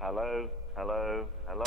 Hello, hello, hello.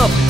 up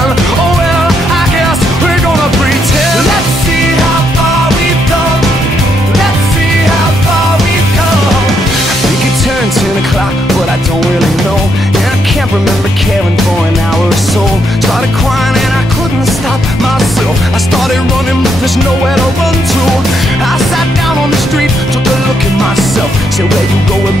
Said, Where you going,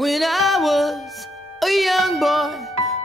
When I was a young boy,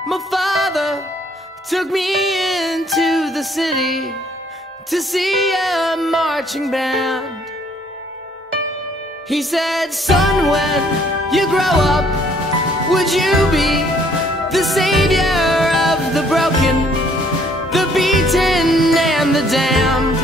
my father took me into the city to see a marching band. He said, Son, when you grow up, would you be the savior of the broken, the beaten, and the damned?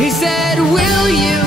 He said, Will you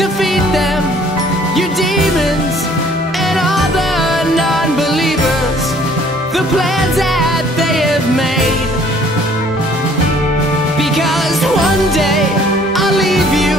defeat them, your demons, plans that they have made? Because one day I'll leave you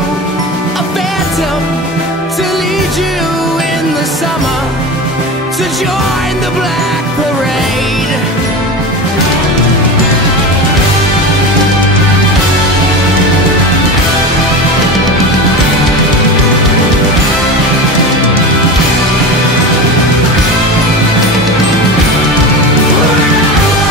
a phantom to lead you in the summer to join the Parade.